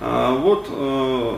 А, вот э,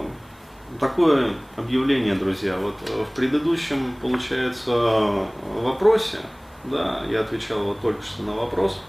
такое объявление, друзья. Вот э, в предыдущем, получается, вопросе, да, я отвечал вот только что на вопрос,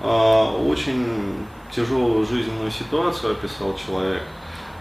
а, очень тяжелую жизненную ситуацию описал человек.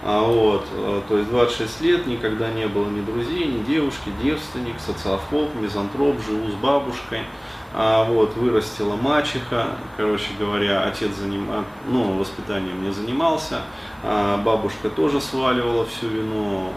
А вот, э, то есть 26 лет, никогда не было ни друзей, ни девушки, девственник, социофоб, мизантроп, живу с бабушкой а вот, вырастила мачеха, короче говоря, отец заним, ну, воспитанием не занимался, а бабушка тоже сваливала всю вину,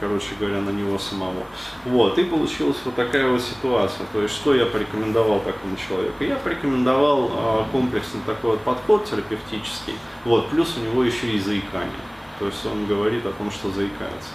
короче говоря, на него самого. Вот, и получилась вот такая вот ситуация. То есть, что я порекомендовал такому человеку? Я порекомендовал а, комплексный такой вот подход терапевтический, вот, плюс у него еще и заикание. То есть он говорит о том, что заикается.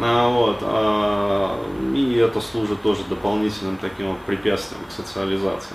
А, вот, а, и это служит тоже дополнительным таким вот препятствием к социализации.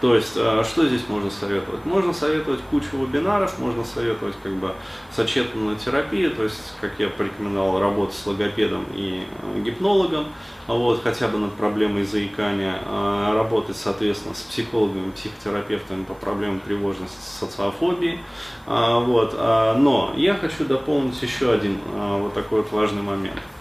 То есть, э, что здесь можно советовать? Можно советовать кучу вебинаров, можно советовать как бы сочетанную терапию, то есть, как я порекомендовал, работать с логопедом и э, гипнологом, вот, хотя бы над проблемой заикания, э, работать, соответственно, с психологами, психотерапевтами по проблемам тревожности, социофобии. Вот. Но я хочу дополнить еще один вот такой вот важный момент – а,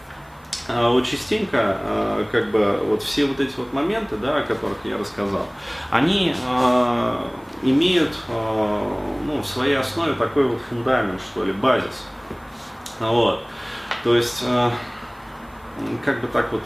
вот частенько, а, как бы, вот все вот эти вот моменты, да, о которых я рассказал, они э, имеют ну, в своей основе такой вот фундамент, что ли, базис. Вот. То есть, как бы так вот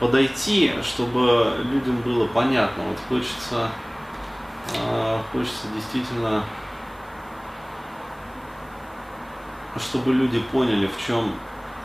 подойти, чтобы людям было понятно. Вот хочется, хочется действительно, чтобы люди поняли, в чем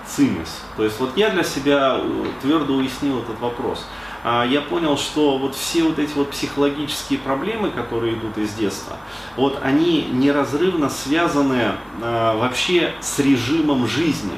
цимис. То есть вот я для себя э, твердо уяснил этот вопрос. А, я понял, что вот все вот эти вот психологические проблемы, которые идут из детства, вот они неразрывно связаны а, вообще с режимом жизни.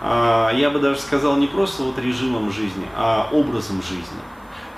А, я бы даже сказал не просто вот режимом жизни, а образом жизни.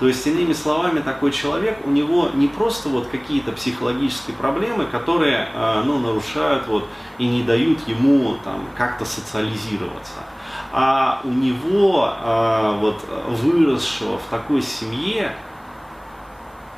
То есть, иными словами, такой человек, у него не просто вот какие-то психологические проблемы, которые а, ну, нарушают вот, и не дают ему там, как-то социализироваться, а у него, а, вот, выросшего в такой семье,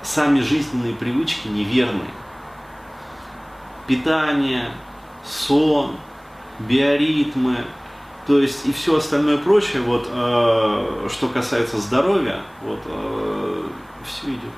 сами жизненные привычки неверные. Питание, сон, биоритмы, то есть и все остальное прочее, вот, э, что касается здоровья, вот, э, все идет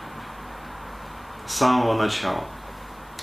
с самого начала.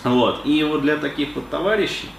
Вот. И вот для таких вот товарищей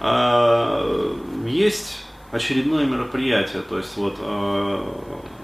э, есть очередное мероприятие. То есть вот э,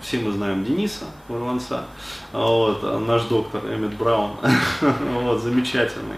все мы знаем Дениса Варланца, вот, наш доктор Эммет Браун, вот, замечательный.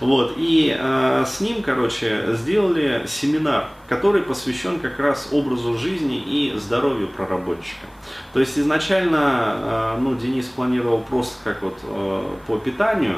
Вот, и э, с ним, короче, сделали семинар, который посвящен как раз образу жизни и здоровью проработчика. То есть изначально, э, ну, Денис планировал просто как вот э, по питанию,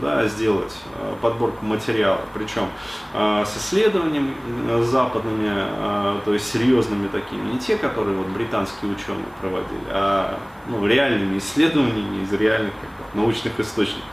да, сделать э, подборку материала, причем с исследованиями западными, то есть серьезными такими, не те, которые вот британские ученые проводили, а ну, реальными исследованиями из реальных как бы, научных источников.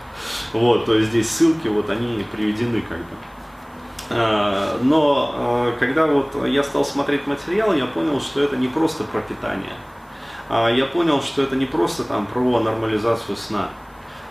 Вот, то есть здесь ссылки, вот они приведены как бы. Но когда вот я стал смотреть материал, я понял, что это не просто про питание. А я понял, что это не просто там про нормализацию сна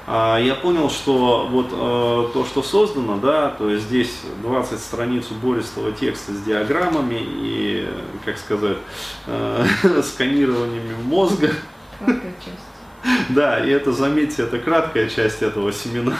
а, я понял, что вот э, то, что создано, да, то есть здесь 20 страниц убористого текста с диаграммами и, как сказать, э, сканированиями мозга. Краткая часть. Да, и это, заметьте, это краткая часть этого семинара.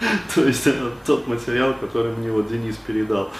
То есть это тот материал, который мне вот Денис передал.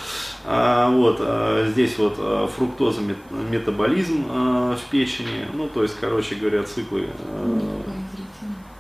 А, вот, а, здесь вот а, фруктоза, метаболизм а, в печени, ну, то есть, короче говоря, циклы.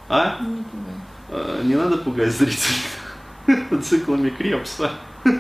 А, а? Не пугай. А, не надо пугать зрителей циклами Крепса.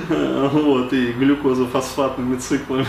Вот, и глюкозофосфатными циклами.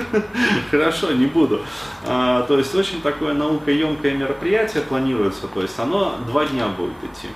Хорошо, не буду. А, то есть очень такое наукоемкое мероприятие планируется, то есть оно два дня будет идти.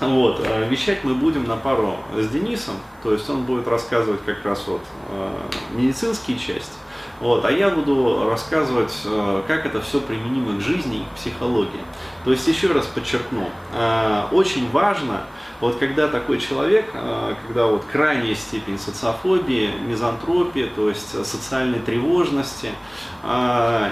Вот, а вещать мы будем на пару с Денисом, то есть он будет рассказывать как раз вот а, медицинские части, вот, а я буду рассказывать, э, как это все применимо к жизни и к психологии. То есть, еще раз подчеркну, э, очень важно, вот когда такой человек, э, когда вот крайняя степень социофобии, мизантропии, то есть социальной тревожности,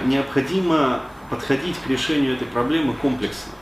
необходимо подходить к решению этой проблемы комплексно.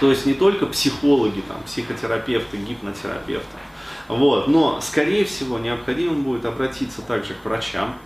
То есть не только психологи, там, психотерапевты, гипнотерапевты. Вот. Но, скорее всего, необходимо будет обратиться также к врачам,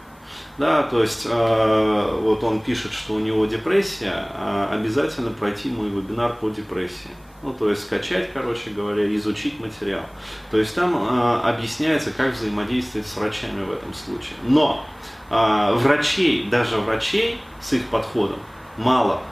да, то есть э, вот он пишет, что у него депрессия, э, обязательно пройти мой вебинар по депрессии. Ну, то есть скачать, короче говоря, изучить материал. То есть там э, объясняется, как взаимодействовать с врачами в этом случае. Но э, врачей, даже врачей с их подходом мало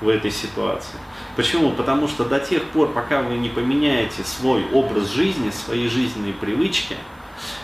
в этой ситуации. Почему? Потому что до тех пор, пока вы не поменяете свой образ жизни, свои жизненные привычки,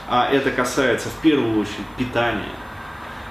а это касается в первую очередь питания,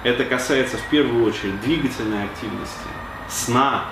это касается в первую очередь двигательной активности, сна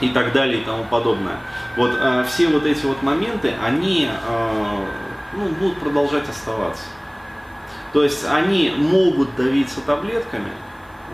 и так далее и тому подобное. Вот э, все вот эти вот моменты, они э, ну, будут продолжать оставаться. То есть они могут давиться таблетками,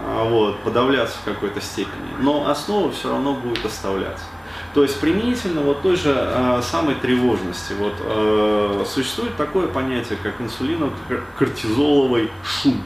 э, вот, подавляться в какой-то степени, но основа все равно будет оставляться. То есть применительно вот той же э, самой тревожности. Вот, э, существует такое понятие, как инсулинокортизоловый шунт.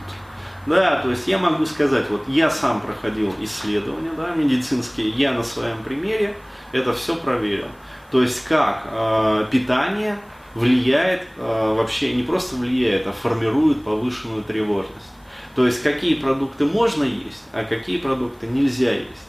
Да, то есть я могу сказать, вот я сам проходил исследования да, медицинские, я на своем примере это все проверил. То есть как э, питание влияет, э, вообще не просто влияет, а формирует повышенную тревожность. То есть какие продукты можно есть, а какие продукты нельзя есть.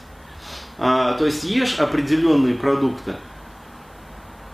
А, то есть ешь определенные продукты,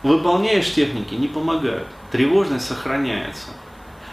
выполняешь техники, не помогают. Тревожность сохраняется.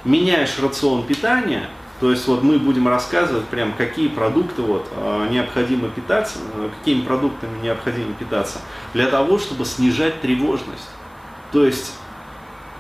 Меняешь рацион питания, то есть вот мы будем рассказывать прям, какие продукты вот, а, необходимо питаться, какими продуктами необходимо питаться, для того, чтобы снижать тревожность. То есть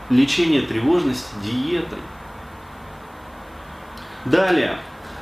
лечение тревожности диетой. Далее,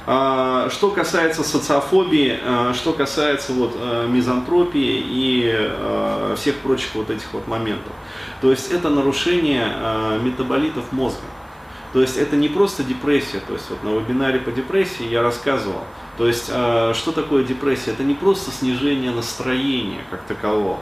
а, что касается социофобии, а, что касается вот мизантропии и всех прочих вот этих вот моментов. То есть это нарушение метаболитов мозга. То есть это не просто депрессия, то есть вот на вебинаре по депрессии я рассказывал, то есть э, что такое депрессия? Это не просто снижение настроения как такового,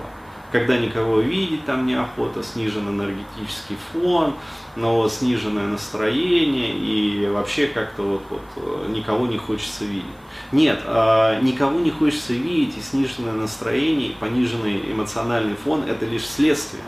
когда никого видеть там неохота, снижен энергетический фон, но сниженное настроение и вообще как-то вот, вот э, никого не хочется видеть. Нет, э, никого не хочется видеть и сниженное настроение, и пониженный эмоциональный фон это лишь следствие.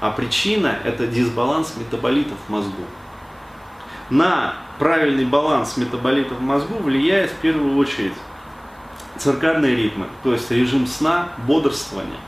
А причина это дисбаланс метаболитов в мозгу на правильный баланс метаболитов в мозгу влияет в первую очередь циркадные ритмы, то есть режим сна, бодрствования.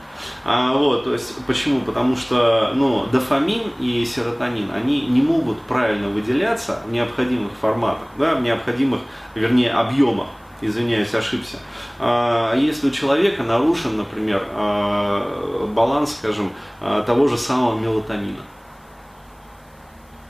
А, вот, то есть, почему? Потому что ну, дофамин и серотонин, они не могут правильно выделяться в необходимых форматах, да, в необходимых, вернее, объемах. Извиняюсь, ошибся. А, если у человека нарушен, например, а, баланс, скажем, а, того же самого мелатонина.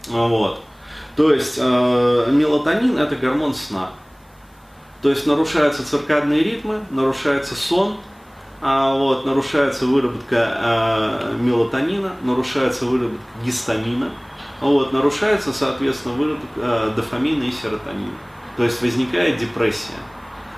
Вот. То есть э, мелатонин это гормон сна. То есть нарушаются циркадные ритмы, нарушается сон, а вот, нарушается выработка э, мелатонина, нарушается выработка гистамина, вот, нарушается, соответственно, выработка э, дофамина и серотонина. То есть возникает депрессия.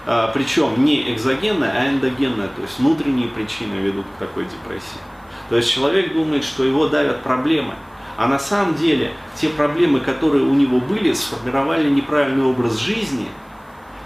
А, причем не экзогенная, а эндогенная, то есть внутренние причины ведут к такой депрессии. То есть человек думает, что его давят проблемы, а на самом деле те проблемы, которые у него были, сформировали неправильный образ жизни,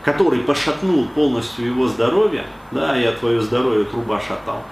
который пошатнул полностью его здоровье, да, я твое здоровье труба шатал,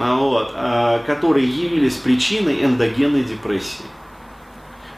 а вот, а, которые явились причиной эндогенной депрессии.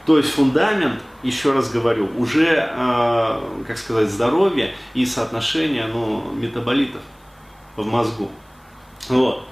То есть фундамент, еще раз говорю, уже, а, как сказать, здоровье и соотношение ну, метаболитов в мозгу. Вот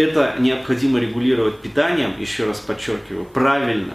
это необходимо регулировать питанием, еще раз подчеркиваю, правильно.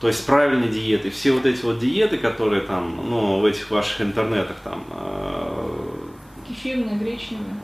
То есть правильной диеты. Все вот эти вот диеты, которые там, ну, в этих ваших интернетах там... Э, Кефирные, гречневые.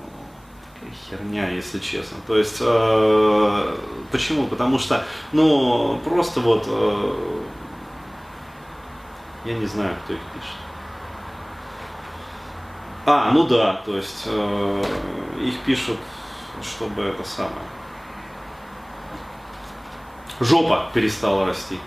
Херня, если честно. То есть, э, почему? Потому что, ну, просто вот, э, я не знаю, кто их пишет. А, ну да, то есть э, их пишут чтобы это самое. Жопа перестала расти.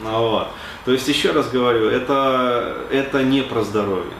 Ну, вот. То есть, еще раз говорю, это, это не про здоровье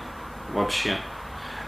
вообще.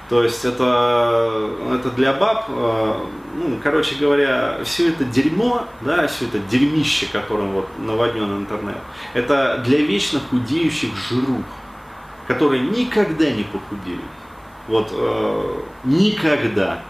То есть это, это для баб, э, ну, короче говоря, все это дерьмо, да, все это дерьмище, которым вот наводнен интернет, это для вечно худеющих жирух, которые никогда не похудели. Вот э, никогда.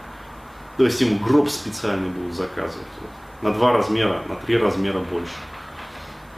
То есть ему гроб специальный будут заказывать. Вот, на два размера, на три размера больше.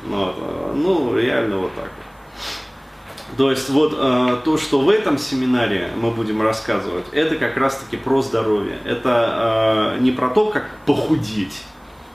Вот, э, ну, реально вот так вот. То есть вот э, то, что в этом семинаре мы будем рассказывать, это как раз-таки про здоровье. Это э, не про то, как похудеть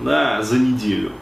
да, за неделю,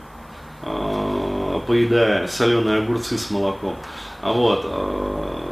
поедая соленые огурцы с молоком. А вот,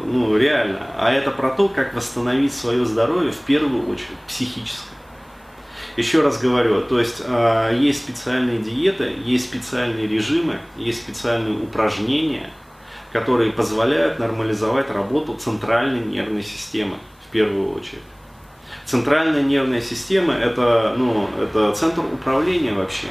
ну реально. А это про то, как восстановить свое здоровье в первую очередь психическое. Еще раз говорю, то есть э, есть специальные диеты, есть специальные режимы, есть специальные упражнения, которые позволяют нормализовать работу центральной нервной системы в первую очередь. Центральная нервная система это, ну, это центр управления вообще.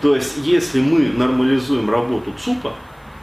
То есть, если мы нормализуем работу ЦУПа,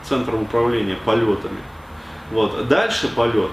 центром управления полетами. Вот. Дальше полет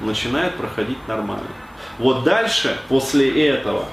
начинает проходить нормально. Вот дальше, после этого,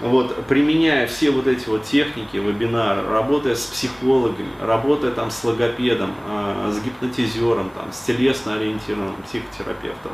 вот, применяя все вот эти вот техники, вебинары, работая с психологами, работая там с логопедом, э, с гипнотизером, там, с телесно ориентированным психотерапевтом,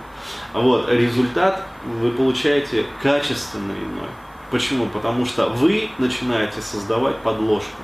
вот, результат вы получаете качественно иной. Почему? Потому что вы начинаете создавать подложку,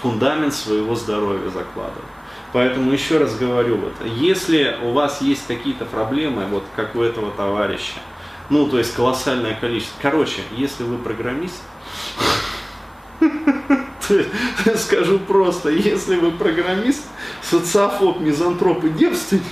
фундамент своего здоровья закладывать. Поэтому еще раз говорю, вот, если у вас есть какие-то проблемы, вот как у этого товарища, ну, то есть колоссальное количество. Короче, если вы программист, скажу просто, если вы программист, социофоб, мизантроп и девственник,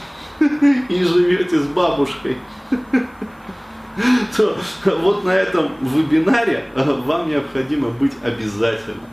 и живете с бабушкой, то вот на этом вебинаре вам необходимо быть обязательно.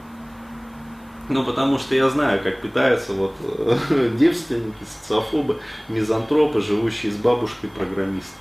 Ну, потому что я знаю, как питаются вот э, девственники, социофобы, мизантропы, живущие с бабушкой программистом,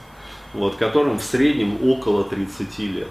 вот, которым в среднем около 30 лет.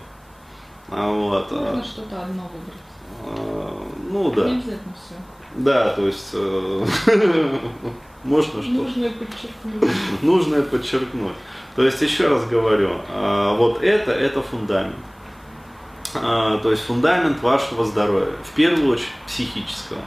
А вот, Можно а, что-то одно выбрать. А, ну да. Не обязательно все. Да, то есть э, можно что Нужное подчеркнуть. Нужное подчеркнуть. То есть еще раз говорю, а, вот это, это фундамент. То есть фундамент вашего здоровья, в первую очередь психического.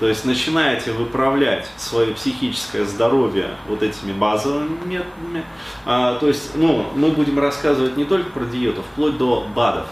То есть начинаете выправлять свое психическое здоровье вот этими базовыми методами. А, то есть, ну, мы будем рассказывать не только про диету, вплоть до БАДов.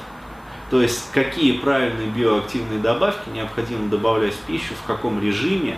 То есть, какие правильные биоактивные добавки необходимо добавлять в пищу, в каком режиме,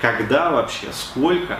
когда вообще, сколько,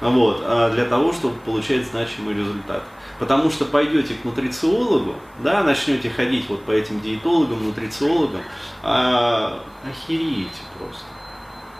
вот, а, для того, чтобы получать значимый результат. Потому что пойдете к нутрициологу, да, начнете ходить вот по этим диетологам, нутрициологам, а, охереете просто.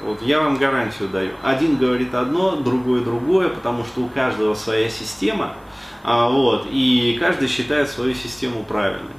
Вот я вам гарантию даю. Один говорит одно, другой другое, потому что у каждого своя система, а, вот, и каждый считает свою систему правильной.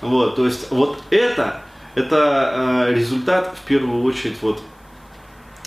Вот, то есть вот это, это э, результат в первую очередь вот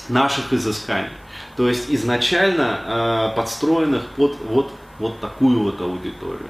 наших изысканий. То есть изначально э, подстроенных под вот вот такую вот аудиторию.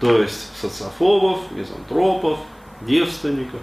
То есть социофобов, мизантропов, девственников,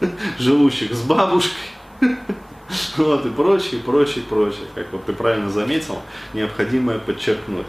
живущих с бабушкой, вот, и прочее, прочее, прочее. Как вот ты правильно заметил, необходимое подчеркнуть.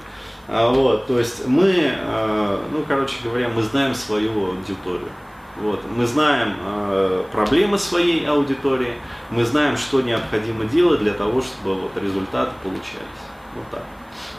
А, вот, то есть мы, э, ну, короче говоря, мы знаем свою аудиторию. Вот, мы знаем э, проблемы своей аудитории, мы знаем, что необходимо делать для того, чтобы вот результаты получались. Вот так.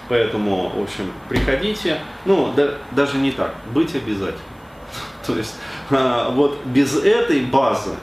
Поэтому, в общем, приходите. Ну, да, даже не так, быть обязательно. То есть, а, вот без этой базы,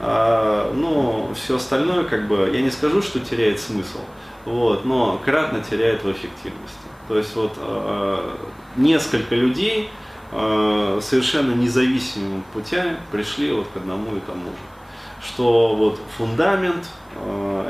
а, ну, все остальное, как бы, я не скажу, что теряет смысл, вот, но кратно теряет в эффективности. То есть, вот, а, несколько людей совершенно независимыми путями пришли вот к одному и тому же. Что вот фундамент,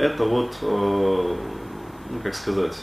это вот, ну, как сказать,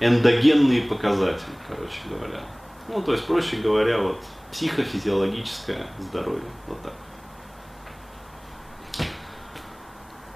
эндогенные показатели, короче говоря. Ну, то есть, проще говоря, вот психофизиологическое здоровье. Вот так.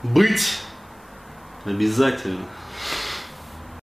Быть обязательно.